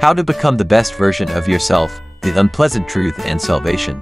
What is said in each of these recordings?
How to become the best version of yourself, the unpleasant truth and salvation.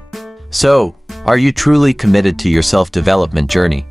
So, are you truly committed to your self-development journey?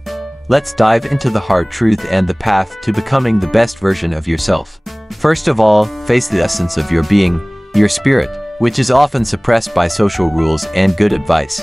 Let's dive into the hard truth and the path to becoming the best version of yourself. First of all, face the essence of your being, your spirit, which is often suppressed by social rules and good advice.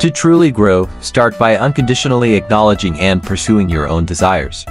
To truly grow, start by unconditionally acknowledging and pursuing your own desires.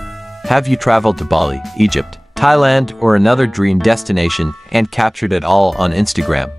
Have you traveled to Bali, Egypt, Thailand, or another dream destination and captured it all on Instagram?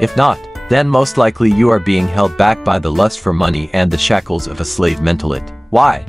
If not, then most likely you are being held back by the lust for money and the shackles of a slave mentality. Why?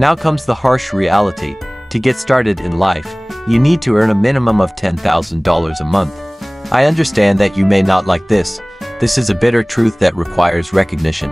Now comes the harsh reality. To get started in life, you need to earn a minimum of $10,000 a month. I understand that you may not like this. This is a bitter truth that requires recognition.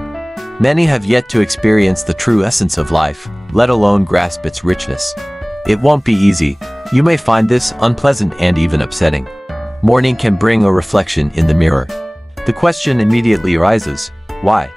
Many have yet to experience the true essence of life, let alone grasp its richness. It won't be easy. You may find this unpleasant and even upsetting. Morning can bring a reflection in the mirror. The question immediately arises, why?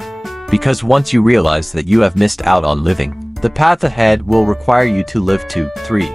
Because once you realize that you have missed out on living, the path ahead will require you to live two, three,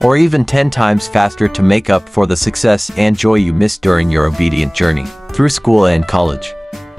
or even 10 times faster to make up for the success and joy you missed during your obedient journey through school and college.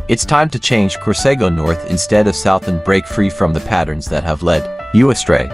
It's time to change course go north instead of south and break free from the patterns that have led you astray.